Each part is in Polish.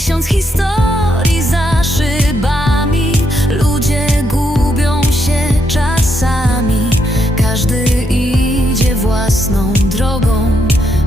tysiąc historii za szybami. Ludzie gubią się czasami. Każdy idzie własną drogą.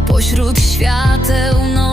Pośród świateł no,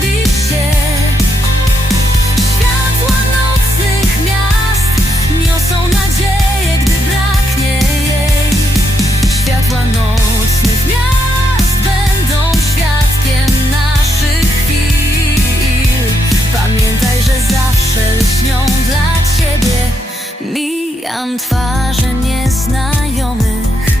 twarze nieznajomych.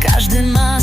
Każdy ma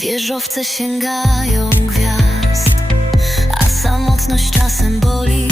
Wieżowce sięgają gwiazd, a samotność czasem boli.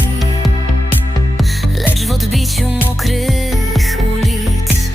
Lecz w odbiciu mokrych ulic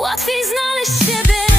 łatwiej znaleźć siebie.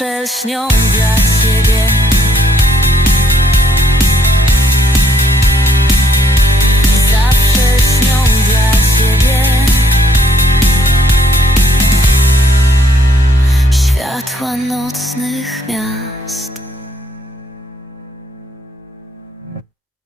Zawsze dla ciebie. Zawsze śnią dla ciebie Światła nocnych miast